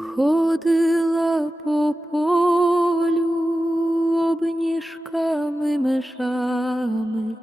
Проходила по полю обніжками межами,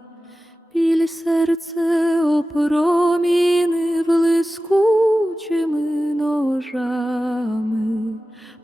біль серце опромінив блискучими ножами,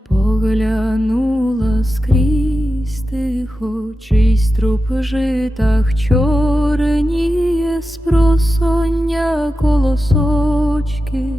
поглянула скрізь тихо, чийсь труп житах чорніє з просоння колосочки.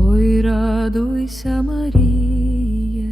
Ой, радуйся, Маріє,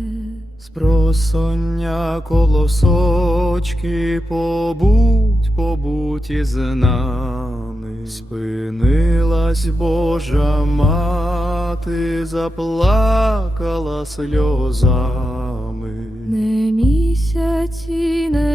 Спросоння колосочки, побудь, побудь із нами. Спинилась Божа мати, заплакала сльозами. не місяці, не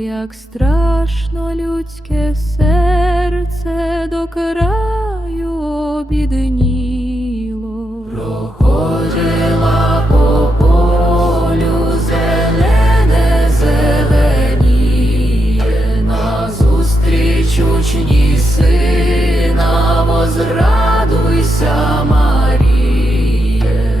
як страшно людське серце до краю обідніло. Проходила по полю зелене зеленіє, назустріч учні сина, возрадуйся, Маріє.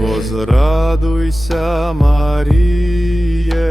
Возрадуйся, Маріє,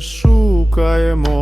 шукаємо.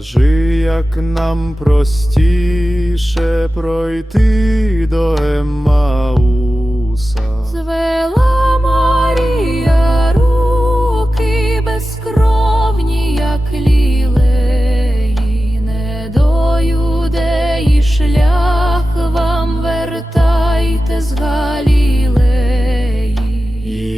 Скажи, як нам простіше пройти до Еммауса.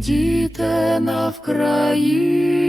Ідіте на Вкраїну,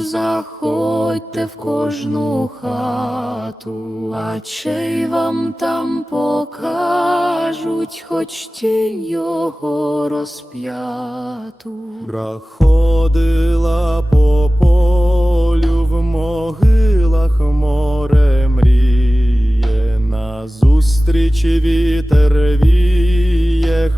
заходьте в кожну хату, а чей вам там покажуть, хоч тінь його розп'яту. Проходила по полю в могилах море мріє, назустріч вітер віє,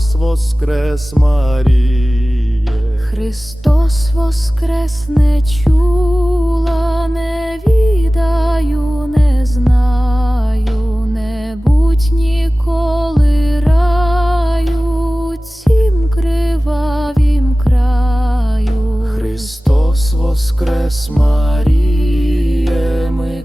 Христос воскрес Маріє. Христос воскрес не чула, не відаю, не знаю, не будь ніколи раю, цім кривавім краю. Христос воскрес Маріє, ми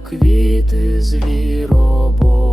квіти з віробою,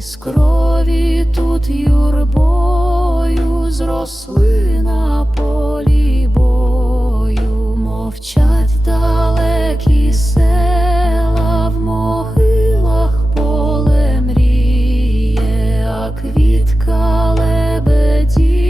Із крові тут юрбою зросли на полі бою, мовчать далекі села, в могилах поле мріє, а квітка лебедіє,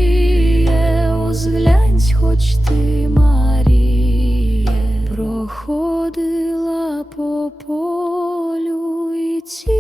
озглянь, хоч ти, Маріє, проходила по полю і цій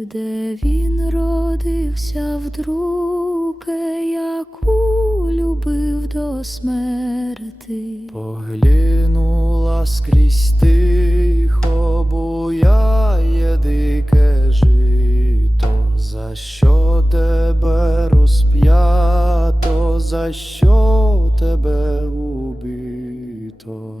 де він родився вдруге, яку любив до смерти. Поглянула скрізь тихо, буяє дике жито, за що тебе розп'ято, за що тебе убито.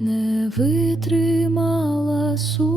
Не витримала суму,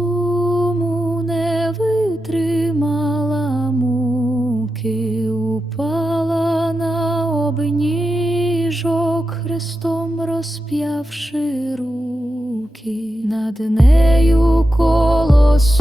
Христом розп'явши руки, над нею колосочки,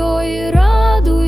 ой радуй.